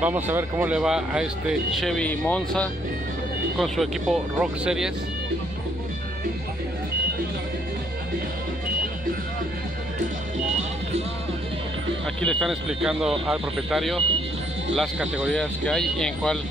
Vamos a ver cómo le va a este Chevy Monza con su equipo Rock Series. Aquí le están explicando al propietario las categorías que hay y en cuál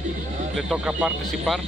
le toca participar.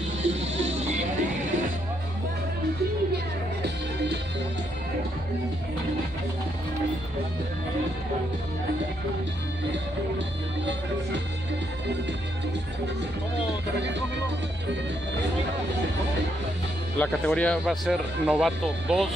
La categoría va a ser novato 2.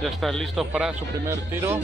Ya está listo para su primer tiro.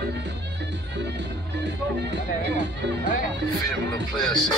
Feeling the place.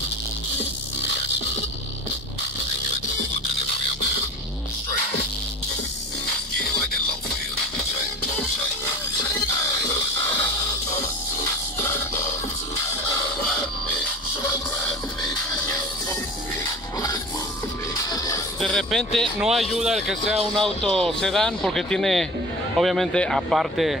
De repente no ayuda el que sea un auto sedán porque tiene obviamente aparte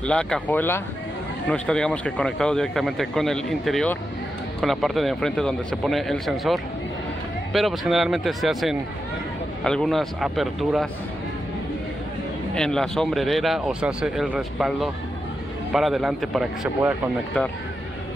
la cajuela, no está digamos que conectado directamente con el interior, con la parte de enfrente donde se pone el sensor, pero pues generalmente se hacen algunas aperturas en la sombrerera o se hace el respaldo para adelante para que se pueda conectar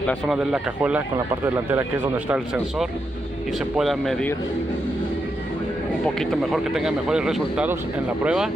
la zona de la cajuela con la parte delantera que es donde está el sensor y se pueda medir poquito mejor, que tenga mejores resultados en la prueba.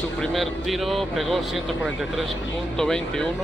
Su primer tiro pegó 143.21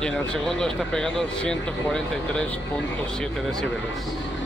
y en el segundo está pegando 143.7 decibeles.